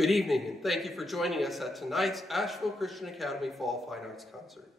Good evening, and thank you for joining us at tonight's Asheville Christian Academy Fall Fine Arts Concert.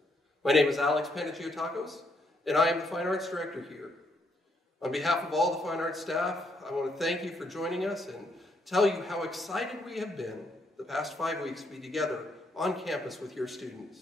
My name is Alex Panagiotakos, and I am the Fine Arts Director here. On behalf of all the Fine Arts staff, I want to thank you for joining us and tell you how excited we have been the past five weeks to be together on campus with your students.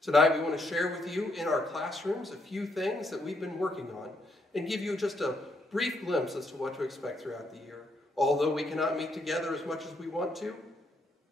Tonight, we want to share with you in our classrooms a few things that we've been working on and give you just a brief glimpse as to what to expect throughout the year. Although we cannot meet together as much as we want to,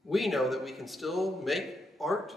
we know that we can still make art,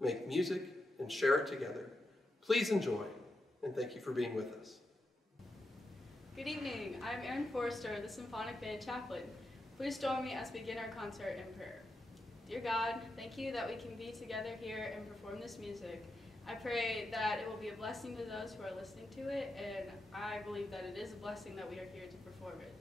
make music, and share it together. Please enjoy, and thank you for being with us. Good evening. I'm Erin Forrester, the Symphonic Band Chaplain. Please join me as we begin our concert in prayer. Dear God, thank you that we can be together here and perform this music. I pray that it will be a blessing to those who are listening to it, and I believe that it is a blessing that we are here to perform it.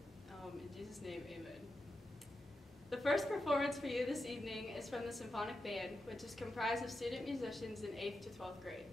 Um, in Jesus' name, amen. The first performance for you this evening is from the Symphonic Band, which is comprised of student musicians in 8th to 12th grade.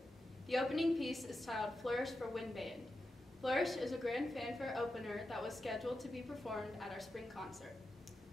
The opening piece is titled Flourish for Wind Band. Flourish is a grand fanfare opener that was scheduled to be performed at our spring concert.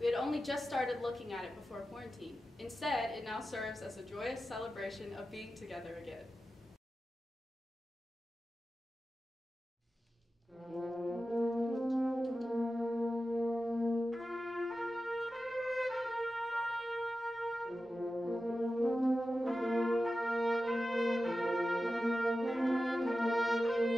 We had only just started looking at it before quarantine. Instead, it now serves as a joyous celebration of being together again.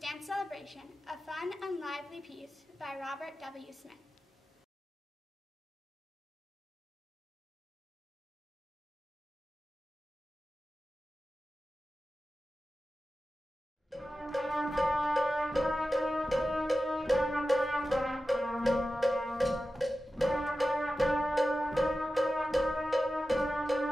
Dance Celebration, a fun and lively piece by Robert W. Smith.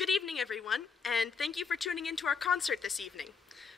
Good evening, everyone, and thank you for tuning in to our concert this evening.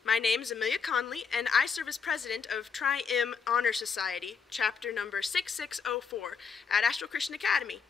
My name is Amelia Conley, and I serve as president of Tri M Honor Society, chapter number 6604 at Asheville Christian Academy.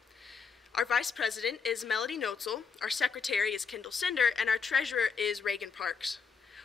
Our vice president is Melody Notzel, our secretary is Kendall Cinder, and our treasurer is Reagan Parks.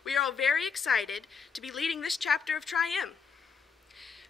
We are all very excited to be leading this chapter of Tri M.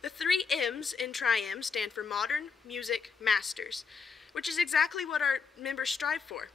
The three M's in Tri M stand for Modern Music Masters, which is exactly what our members strive for.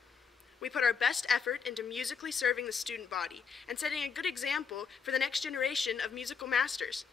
We put our best effort into musically serving the student body and setting a good example for the next generation of musical masters.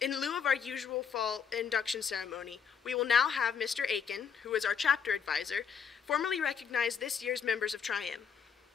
In lieu of our usual fall induction ceremony, we will now have Mr. Aiken, who is our chapter advisor, formally recognize this year's members of Tri M.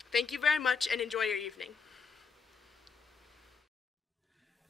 Thank you very much and enjoy your evening.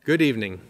Good evening.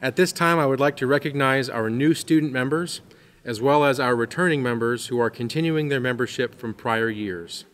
At this time, I would like to recognize our new student members, as well as our returning members who are continuing their membership from prior years.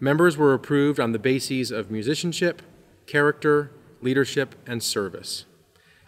Members were approved on the bases of musicianship, character, leadership, and service.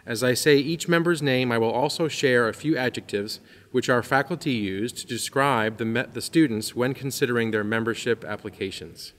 As I say each member's name, I will also share a few adjectives which our faculty use to describe the, the students when considering their membership applications.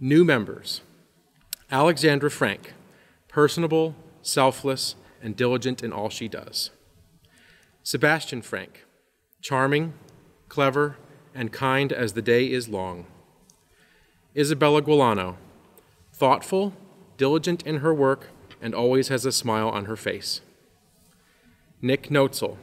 New members Alexandra Frank, personable, selfless, and diligent in all she does. Sebastian Frank, charming, clever, and kind as the day is long. Isabella Guilano, thoughtful, diligent in her work, and always has a smile on her face. Nick Notzel,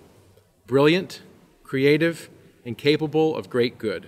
brilliant, creative, and capable of great good.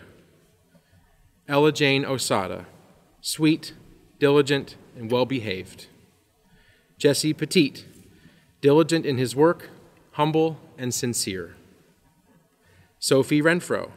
Ella Jane Osada, sweet, diligent, and well behaved. Jesse Petit, diligent in his work, humble, and sincere. Sophie Renfro,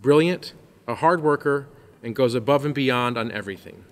brilliant, a hard worker, and goes above and beyond on everything.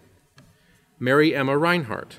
Mary Emma Reinhardt,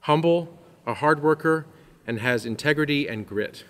humble, a hard worker, and has integrity and grit.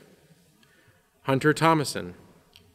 Hunter Thomason,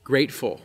grateful,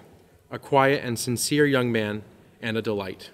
a quiet and sincere young man, and a delight.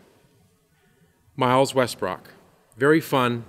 Miles Westbrook, very fun,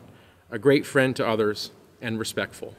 a great friend to others, and respectful.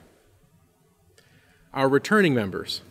Our returning members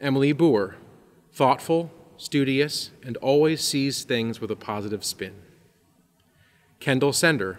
Emily Boer, thoughtful, studious, and always sees things with a positive spin. Kendall Sender,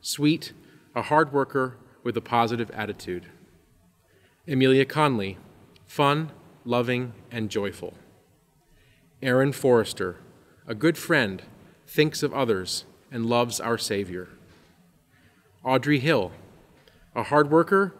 sweet, a hard worker with a positive attitude. Amelia Conley, fun, loving, and joyful. Aaron Forrester, a good friend, thinks of others, and loves our Savior. Audrey Hill, a hard worker,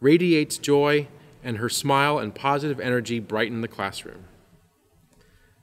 radiates joy, and her smile and positive energy brighten the classroom.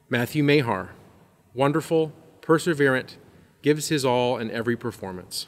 Matthew Mahar, wonderful, perseverant, gives his all in every performance.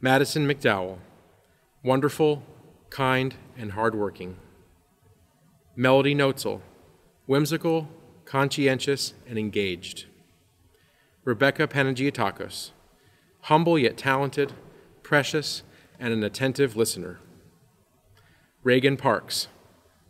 Madison McDowell, wonderful, kind, and hardworking. Melody Notzel, whimsical, conscientious, and engaged. Rebecca Panagiotakos, humble yet talented, precious, and an attentive listener. Reagan Parks,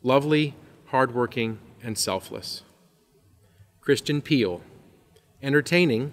lovely, hardworking, and selfless. Christian Peel, entertaining,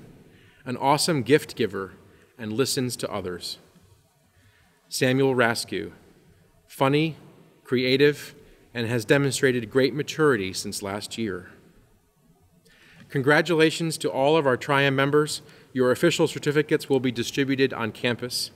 an awesome gift giver, and listens to others. Samuel Raskew, funny, creative, and has demonstrated great maturity since last year. Congratulations to all of our Tri M members. Your official certificates will be distributed on campus.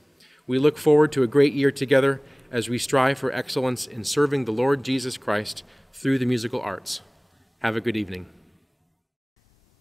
We look forward to a great year together as we strive for excellence in serving the Lord Jesus Christ through the musical arts. Have a good evening.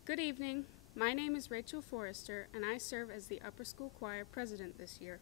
Good evening. My name is Rachel Forrester, and I serve as the Upper School Choir President this year.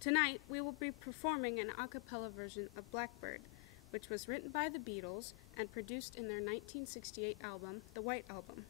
Tonight, we will be performing an a cappella version of Blackbird, which was written by the Beatles and produced in their 1968 album, The White Album.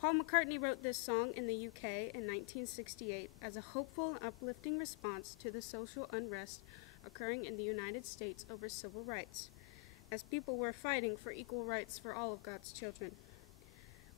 Paul McCartney wrote this song in the UK in 1968 as a hopeful and uplifting response to the social unrest occurring in the United States over civil rights, as people were fighting for equal rights for all of God's children.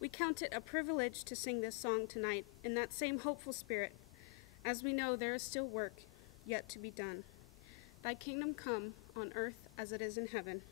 We count it a privilege to sing this song tonight in that same hopeful spirit, as we know there is still work yet to be done. Thy kingdom come on earth as it is in heaven.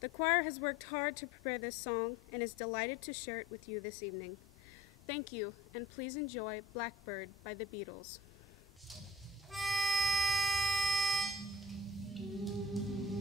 The choir has worked hard to prepare this song and is delighted to share it with you this evening. Thank you, and please enjoy Blackbird by the Beatles.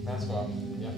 Maxwell, yeah.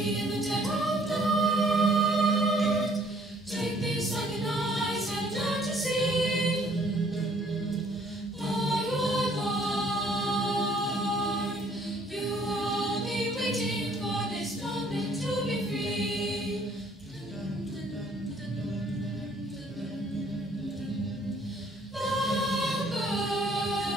In the dead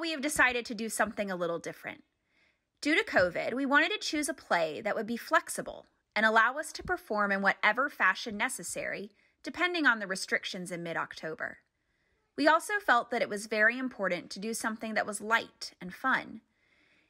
We have decided to do something a little different. Due to COVID, we wanted to choose a play that would be flexible and allow us to perform in whatever fashion necessary, depending on the restrictions in mid October. We also felt that it was very important to do something that was light and fun.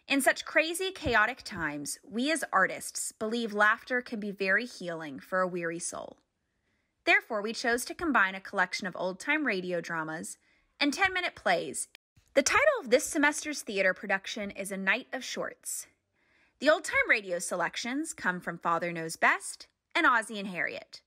In such crazy, chaotic times, we as artists believe laughter can be very healing for a weary soul. Therefore, we chose to combine a collection of old time radio dramas and 10 minute plays. The title of this semester's theater production is A Night of Shorts. The old time radio selections come from Father Knows Best and Ozzie and Harriet.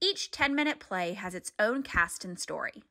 Each 10 minute play has its own cast and story.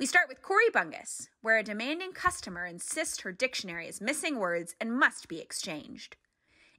We start with Corey Bungus, where a demanding customer insists her dictionary is missing words and must be exchanged.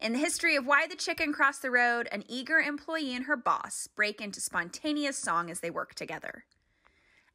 In the history of Why the Chicken Crossed the Road, an eager employee and her boss break into spontaneous song as they work together.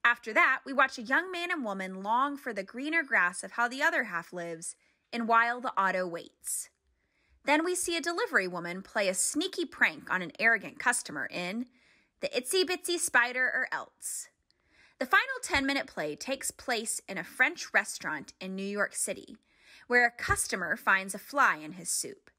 After that, we watch a young man and woman long for the greener grass of how the other half lives in While the Auto Waits. Then we see a delivery woman play a sneaky prank on an arrogant customer in The Itsy Bitsy Spider or Else. The final 10 minute play takes place in a French restaurant in New York City, where a customer finds a fly in his soup,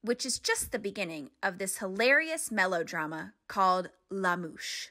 which is just the beginning of this hilarious melodrama called La Mouche.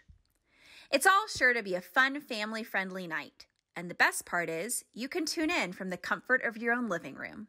It's all sure to be a fun, family friendly night, and the best part is you can tune in from the comfort of your own living room.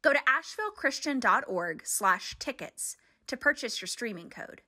Go to ashevillechristian.org slash tickets to purchase your streaming code.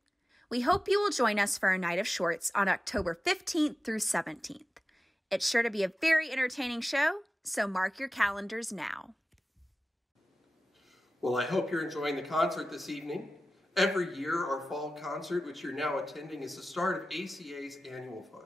We hope you will join us for a night of shorts on October 15th through 17th. It's sure to be a very entertaining show, so mark your calendars now. Well, I hope you're enjoying the concert this evening. Every year, our fall concert, which you're now attending, is the start of ACA's annual fund.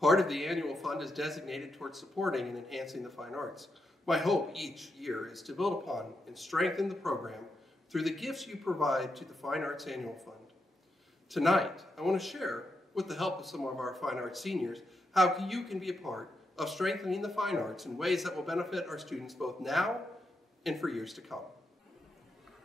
Part of the annual fund is designated towards supporting and enhancing the fine arts. My hope each year is to build upon and strengthen the program through the gifts you provide to the Fine Arts Annual Fund. Tonight, I want to share, with the help of some of our fine arts seniors, how you can be a part of strengthening the fine arts in ways that will benefit our students both now and for years to come.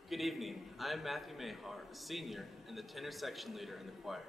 Good evening. I am Matthew Mahar, a senior and the tenor section leader in the choir.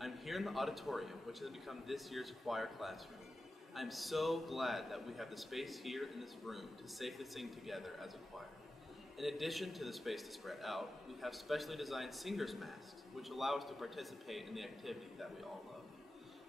I'm here in the auditorium, which has become this year's choir classroom. I'm so glad that we have the space here in this room to safely sing together as a choir. In addition to the space to spread out, we have specially designed singer's masks, which allow us to participate in the activity that we all love.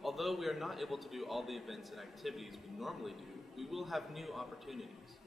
Although we are not able to do all the events and activities we normally do, we will have new opportunities.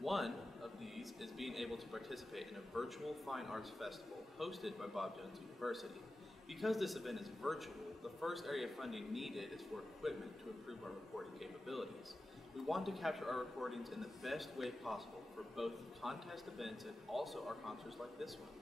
One of these is being able to participate in a virtual fine arts festival hosted by Bob Jones University. Because this event is virtual, the first area of funding needed is for equipment to improve our recording capabilities. We want to capture our recordings in the best way possible for both contest events and also our concerts like this one.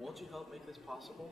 Won't you help make this possible?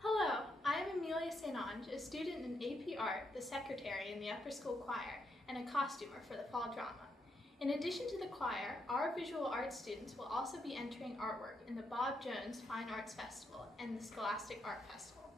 Hello, I am Amelia St. Ange, a student in AP Art, the secretary in the upper school choir, and a costumer for the fall drama. In addition to the choir, our visual arts students will also be entering artwork in the Bob Jones Fine Arts Festival and the Scholastic Art Festival.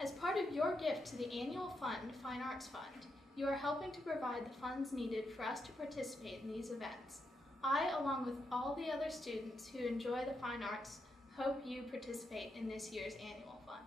As part of your gift to the annual fund, Fine Arts Fund, you are helping to provide the funds needed for us to participate in these events. I, along with all the other students who enjoy the fine arts, hope you participate in this year's annual fund.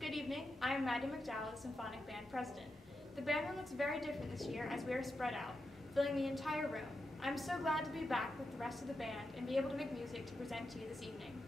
Good evening, I am Maddie McDowell, Symphonic Band President. The band room looks very different this year as we are spread out, filling the entire room. I'm so glad to be back with the rest of the band and be able to make music to present to you this evening.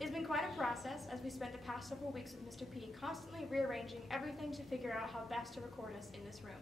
It's been quite a process as we spent the past several weeks with Mr. P constantly rearranging everything to figure out how best to record us in this room.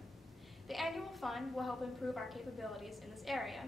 The annual fund will help improve our capabilities in this area.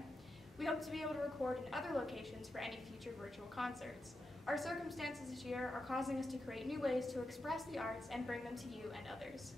We hope to be able to record in other locations for any future virtual concerts. Our circumstances this year are causing us to create new ways to express the arts and bring them to you and others.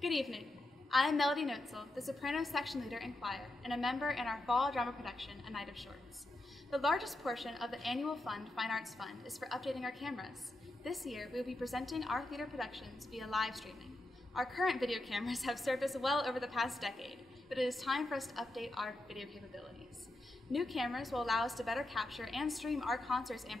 Good evening. I am Melody Notzel, the soprano section leader in choir and a member in our fall drama production, A Night of Shorts. The largest portion of the annual fund, Fine Arts Fund, is for updating our cameras. This year, we will be presenting our theater productions via live streaming. Our current video cameras have served us well over the past decade, but it is time for us to update our video capabilities. New cameras will allow us to better capture and stream our concerts and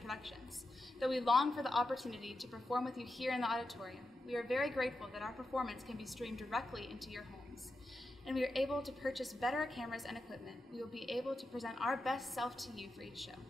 productions. Though we long for the opportunity to perform with you here in the auditorium, we are very grateful that our performance can be streamed directly into your homes. And we are able to purchase better cameras and equipment. We will be able to present our best self to you for each show.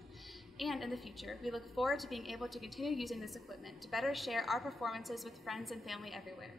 And in the future, we look forward to being able to continue using this equipment to better share our performances with friends and family everywhere.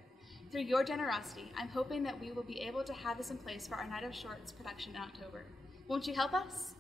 Through your generosity, I'm hoping that we will be able to have this in place for our Night of Shorts production in October. Won't you help us?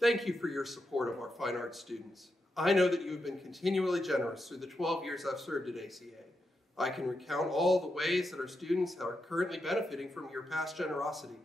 Thank you for your support of our fine arts students. I know that you have been continually generous through the 12 years I've served at ACA. I can recount all the ways that our students are currently benefiting from your past generosity.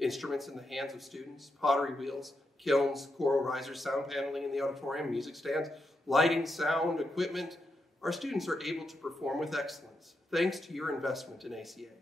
Instruments in the hands of students, pottery wheels, kilns, choral risers, sound paneling in the auditorium, music stands, lighting, sound, equipment. Our students are able to perform with excellence thanks to your investment in ACA.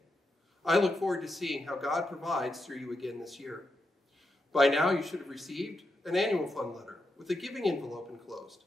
I look forward to seeing how God provides through you again this year. By now, you should have received an annual fund letter with a giving envelope enclosed.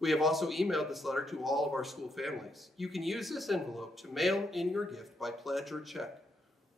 We have also emailed this letter to all of our school families. You can use this envelope to mail in your gift by pledge or check,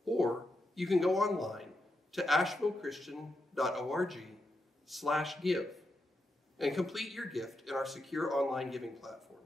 or you can go online to ashevillechristian.org slash give and complete your gift in our secure online giving platform.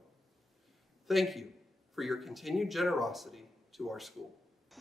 Thank you for your continued generosity to our school.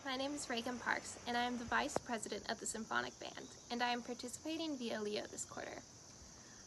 My name is Reagan Parks, and I am the Vice President of the Symphonic Band, and I am participating via Leo this quarter.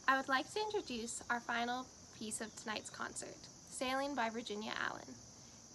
I would like to introduce our final piece of tonight's concert, Sailing by Virginia Allen.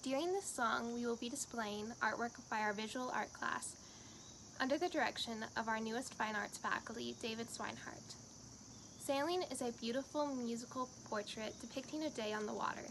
During this song, we will be displaying artwork by our visual art class under the direction of our newest fine arts faculty, David Swinehart. Sailing is a beautiful musical portrait depicting a day on the water.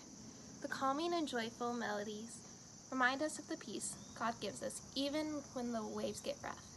The calming and joyful melodies remind us of the peace God gives us, even when the waves get rough.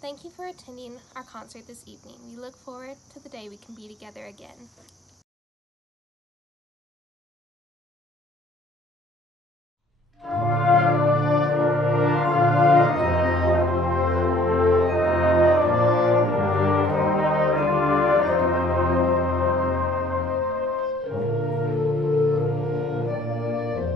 Thank you for attending our concert this evening. We look forward to the day we can be together again.